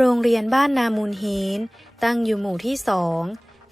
โรงเรียนบ้านนามูลเฮนตั้งอยู่หมู่ที่สอง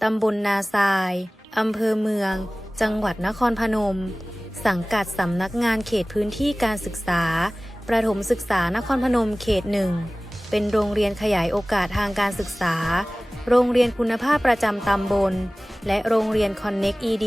ตำบลนาทราย อำเภอเมือง จังหวัดนครพนม สังกัดสำนักงานเขตพื้นที่การศึกษา ประถมศึกษานครพนมเขตหนึ่ง เป็นโรงเรียนขยายโอกาสทางการศึกษา โรงเรียนคุณภาพประจำตำบล และโรงเรียน Connect ED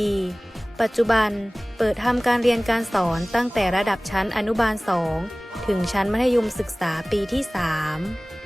ปัจจุบันเปิดทำการเรียนการสอนตั้งแต่ระดับชั้นอนุบาล 2 ถึงชั้นมัธยมศึกษาปีที่ 3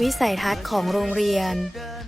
วิสัยทัศน์ของโรงเรียน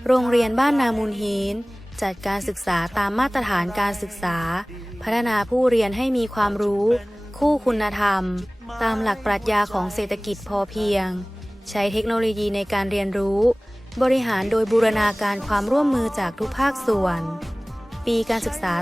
โรงเรียนบ้านนามูลฮีนจัดการศึกษาตามมาตรฐานการศึกษา พัฒนาผู้เรียนให้มีความรู้ คู่คุณธรรม ตามหลักปรัชญาของเศรษฐกิจพอเพียง ใช้เทคโนโลยีในการเรียนรู้ บริหารโดยบูรณาการความร่วมมือจากทุกภาคส่วน ปีการศึกษา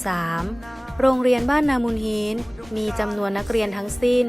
2563 โรงเรียนบ้านนามุนฮีนมีจำนวนนักเรียนทั้งสิ้น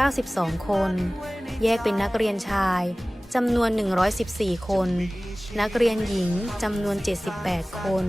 192 คน แยกเป็นนักเรียนชายจำนวน 114 คน นักเรียนหญิงจำนวน 78 คน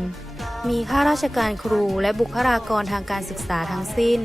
มีข้าราชการครูและบุคลากรทางการศึกษาทั้งสิ้น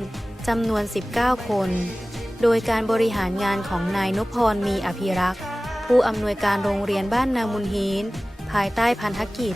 จำนวน 19 คน โดยการบริหารงานของนายนพพรมีอภิรักษ์ ผู้อำนวยการโรงเรียนบ้านนามุนฮีน ภายใต้พันธกิจ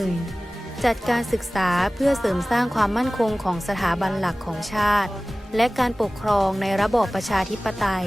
1. จัดการศึกษาเพื่อเสริมสร้างความมั่นคงของสถาบันหลักของชาติ และการปกครองในระบอบประชาธิปไตย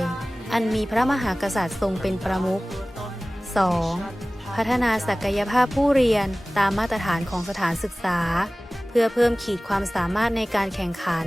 อันมีพระมหากษัตริย์ทรงเป็นประมุข 2. พัฒนาศักยภาพผู้เรียนตามมาตรฐานของสถานศึกษา เพื่อเพิ่มขีดความสามารถในการแข่งขัน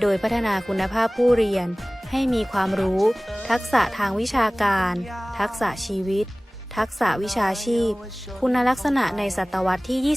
โดยพัฒนาคุณภาพผู้เรียนให้มีความรู้ ทักษะทางวิชาการ ทักษะชีวิต ทักษะวิชาชีพ คุณลักษณะในศตวรรษที่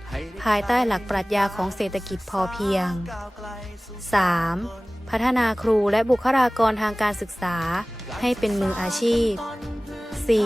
21 ภายใต้หลักปรัชญาของเศรษฐกิจพอเพียง 3. พัฒนาครูและบุคลากรทางการศึกษาให้เป็นมืออาชีพ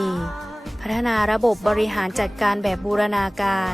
4. พัฒนาระบบบริหารจัดการแบบบูรณาการ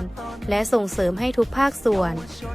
และส่งเสริมให้ทุกภาคส่วน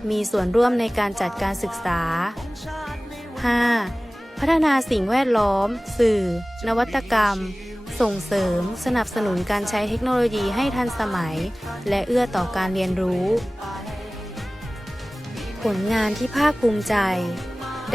มีส่วนร่วมในการจัดการศึกษา 5. พัฒนาสิ่งแวดล้อม สื่อ นวัตกรรม ส่งเสริมสนับสนุนการใช้เทคโนโลยีให้ทันสมัย และเอื้อต่อการเรียนรู้ ผลงานที่ภาคภูมิใจ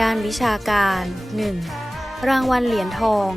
ด้านวิชาการ 1. รางวัลเหรียญทอง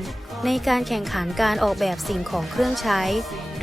ในการแข่งขันการออกแบบสิ่งของเครื่องใช้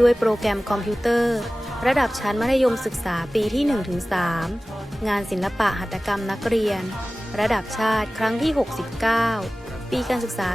ด้วยโปรแกรมคอมพิวเตอร์ ระดับชั้นมัธยมศึกษาปีที่ 1-3 งานศิลปะหัตถกรรมนักเรียน ระดับชาติครั้งที่ 69 ปีการศึกษา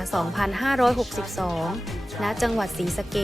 2562 ณ จังหวัดศรีสะเก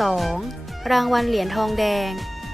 ษ 2. รางวัลเหรียญทองแดง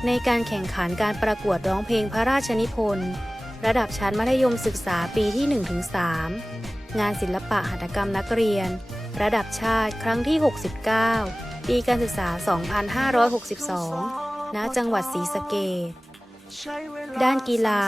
ในการแข่งขันการประกวดร้องเพลงพระราชนิพนธ์ ระดับชั้นมัธยมศึกษาปีที่ 1-3 งานศิลปะหัตถกรรมนักเรียน ระดับชาติครั้งที่ 69 ปีการศึกษา 2562 ณ จังหวัดศรีสะเกษ ด้านกีฬา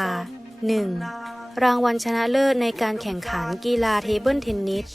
1. รางวัลชนะเลิศในการแข่งขันกีฬาเทเบิลเทนนิส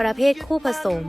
ประเภทคู่ผสม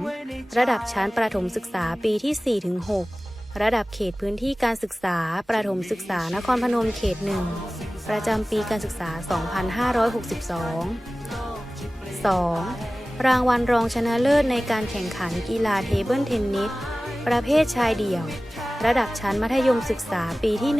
ระดับชั้นประถมศึกษาปีที่ 4-6 ระดับเขตพื้นที่การศึกษา ประถมศึกษานครพนมเขต1ประจำปีการศึกษา 2562 2. รางวัลรองชนะเลิศในการแข่งขันกีฬาเทเบิลเทนนิส ประเภทชายเดี่ยว ระดับชั้นมัธยมศึกษาปีที่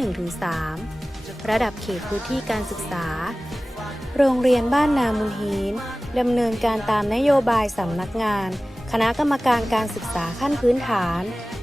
1-3 ระดับเขตพื้นที่การศึกษา โรงเรียนบ้านนามุนฮีนดำเนินการตามนโยบายสำนักงาน คณะกรรมการการศึกษาขั้นพื้นฐาน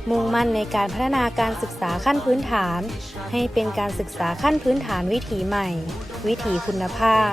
มุ่งมั่นในการพัฒนาการศึกษาขั้นพื้นฐาน ให้เป็นการศึกษาขั้นพื้นฐานวิถีใหม่ วิถีคุณภาพ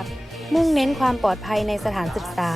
มุ่งเน้นความปลอดภัยในสถานศึกษา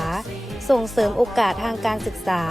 ส่งเสริมโอกาสทางการศึกษา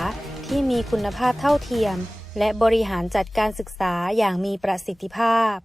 ที่มีคุณภาพเท่าเทียม และบริหารจัดการศึกษาอย่างมีประสิทธิภาพ